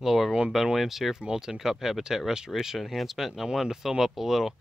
Hello everyone, Ben Williams here from Old Tin Cup Habitat Restoration Enhancement, and I wanted to film up a little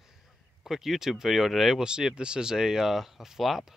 quick YouTube video today. We'll see if this is a, uh, a flop,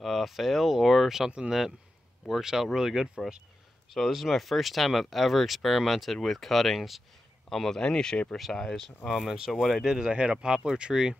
a fail, or something that works out really good for us. So this is my first time I've ever experimented with cuttings um, of any shape or size. Um, and so what I did is I had a poplar tree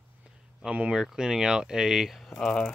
um, when we were cleaning out a uh,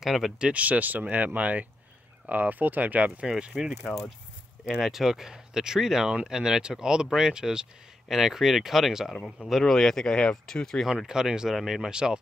kind of a ditch system at my uh, full-time job at Finger Lakes Community College and I took the tree down and then I took all the branches and I created cuttings out of them. Literally, I think I have two, three hundred cuttings that I made myself.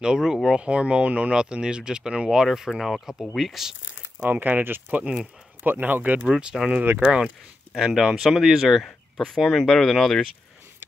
No root hormone, no nothing. These have just been in water for now a couple weeks. Um, kind of just putting putting out good roots down into the ground. And um, some of these are performing better than others.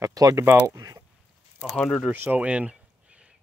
I've plugged about a hundred or so in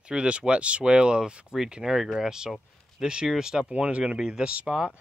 through this wet swale of reed canary grass. So this year's step one is going to be this spot.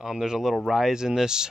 Um, there's a little rise in this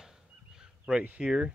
right here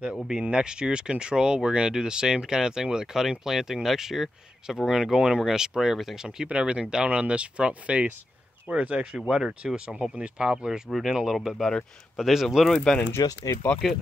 that will be next year's control. We're going to do the same kind of thing with a cutting planting next year, except we're going to go in and we're going to spray everything. So I'm keeping everything down on this front face where it's actually wetter too, so I'm hoping these poplars root in a little bit better. But these have literally been in just a bucket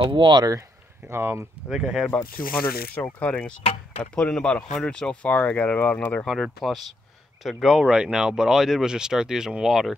of water. Um, I think I had about 200 or so cuttings. I put in about 100 so far. I got about another 100 plus to go right now, but all I did was just start these in water.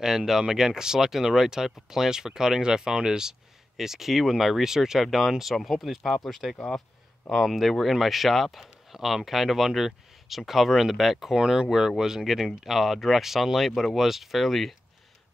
And um, again, selecting the right type of plants for cuttings I found is, is key with my research I've done. So I'm hoping these poplars take off. Um, they were in my shop, um, kind of under some cover in the back corner where it wasn't getting uh, direct sunlight, but it was fairly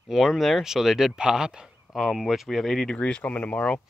warm there. So they did pop, um, which we have 80 degrees coming tomorrow.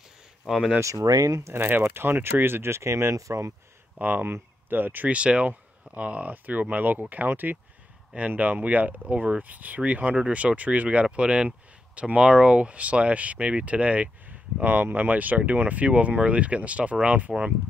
Um, and then some rain. And I have a ton of trees that just came in from um, the tree sale uh, through my local county and um, we got over 300 or so trees we got to put in tomorrow slash maybe today. Um, I might start doing a few of them or at least getting the stuff around for them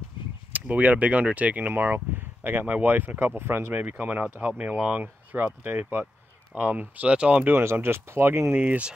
but we got a big undertaking tomorrow. I got my wife and a couple friends maybe coming out to help me along throughout the day but um, so that's all I'm doing is I'm just plugging these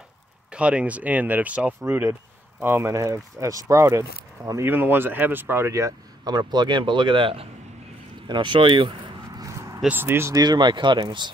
cuttings in that have self-rooted um, and have, have sprouted. Um, even the ones that haven't sprouted yet I'm gonna plug in but look at that. And I'll show you this these these are my cuttings.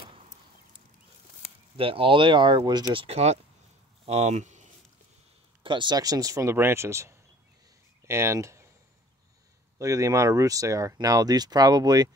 That all they are was just cut um, cut sections from the branches. And look at the amount of roots they are. Now these probably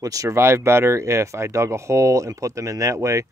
would survive better if I dug a hole and put them in that way.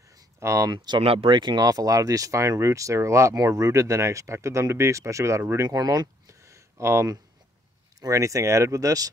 Um, so I'm not breaking off a lot of these fine roots. They're a lot more rooted than I expected them to be, especially without a rooting hormone um, or anything added with this.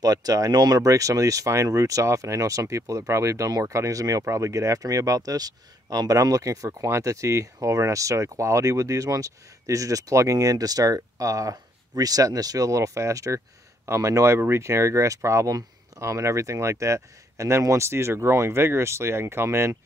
But uh, I know I'm going to break some of these fine roots off, and I know some people that probably have done more cuttings than me will probably get after me about this. Um, but I'm looking for quantity over necessarily quality with these ones. These are just plugging in to start uh, resetting this field a little faster. Um, I know I have a reed canary grass problem um, and everything like that. And then once these are growing vigorously, I can come in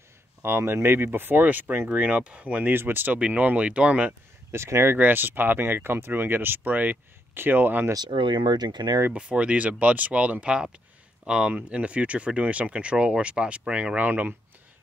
um, and maybe before the spring green up, when these would still be normally dormant, this canary grass is popping, I could come through and get a spray kill on this early emerging canary before these have bud swelled and popped um, in the future for doing some control or spot spraying around them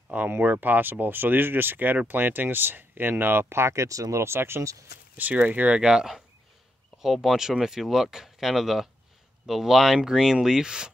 um, where possible. So these are just scattered plantings in uh, pockets and little sections. You see right here I got a whole bunch of them if you look, kind of the, the lime green leaf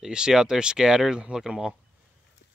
that you see out there scattered. Look at them all.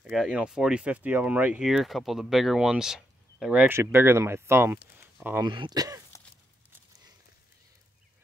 I got, you know, 40, 50 of them right here. A couple of the bigger ones that were actually bigger than my thumb. Um,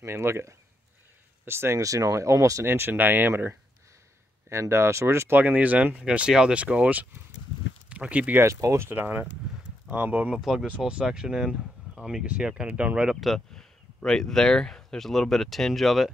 I mean, look at this thing's, you know, almost an inch in diameter. And uh, so we're just plugging these in. We're going to see how this goes. I'll keep you guys posted on it. Um, but I'm going to plug this whole section in. Um, you can see I've kind of done right up to right there. There's a little bit of tinge of it.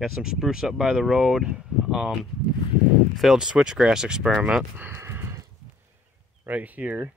Got some spruce up by the road. Um, failed switchgrass experiment right here.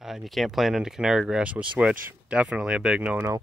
Uh, and you can't plant into canary grass with switch. Definitely a big no-no.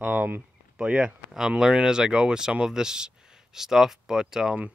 Um, but yeah, I'm learning as I go with some of this stuff. But um,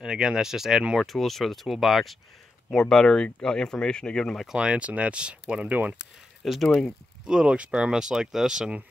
and again, that's just adding more tools to the toolbox, more better uh, information to give to my clients, and that's what I'm doing. Is doing little experiments like this and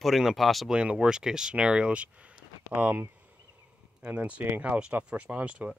putting them possibly in the worst case scenarios, um, and then seeing how stuff responds to it.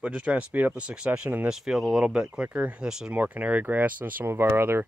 But just trying to speed up the succession in this field a little bit quicker. This is more canary grass than some of our other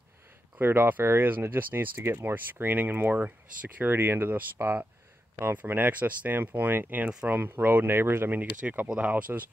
cleared off areas and it just needs to get more screening and more security into this spot um, from an access standpoint and from road neighbors. I mean, you can see a couple of the houses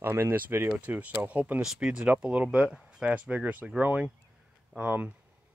um, in this video too. So hoping this speeds it up a little bit, fast, vigorously growing. Um,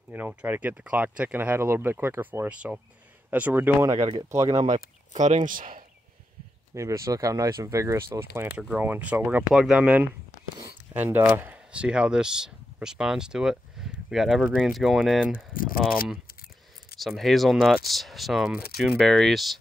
you know, try to get the clock ticking ahead a little bit quicker for us. So that's what we're doing. I got to get plugging on my cuttings. Maybe just look how nice and vigorous those plants are growing. So we're going to plug them in and uh, see how this responds to it. We got evergreens going in, um, some hazelnuts, some June berries,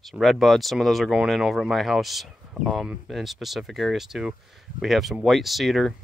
some red buds. Some of those are going in over at my house um, in specific areas too. We have some white cedar,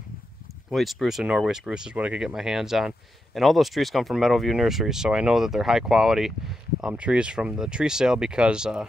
white spruce and Norway spruce is what I could get my hands on. And all those trees come from Meadowview Nurseries, so I know that they're high quality um, trees from the tree sale because uh,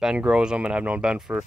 Ben grows them, and I've known Ben for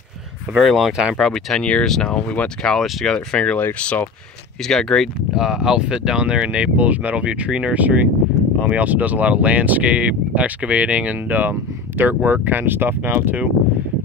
a very long time, probably 10 years now. We went to college together at Finger Lakes, so he's got a great uh, outfit down there in Naples, Meadowview Tree Nursery. Um, he also does a lot of landscape, excavating, and um, dirt work kind of stuff now too.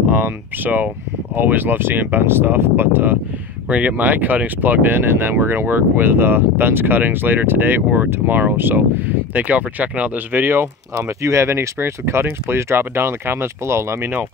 Um, so always love seeing Ben's stuff, but uh, we're gonna get my cuttings plugged in and then we're gonna work with uh, Ben's cuttings later today or tomorrow. So thank y'all for checking out this video. Um, if you have any experience with cuttings, please drop it down in the comments below. Let me know.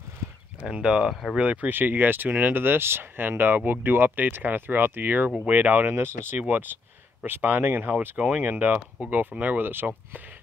And uh, I really appreciate you guys tuning into this. And uh, we'll do updates kind of throughout the year. We'll wait out in this and see what's responding and how it's going. And uh, we'll go from there with it. So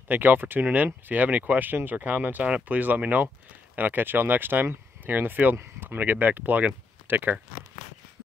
thank y'all for tuning in. If you have any questions or comments on it, please let me know. And I'll catch y'all next time here in the field. I'm going to get back to plugging. Take care.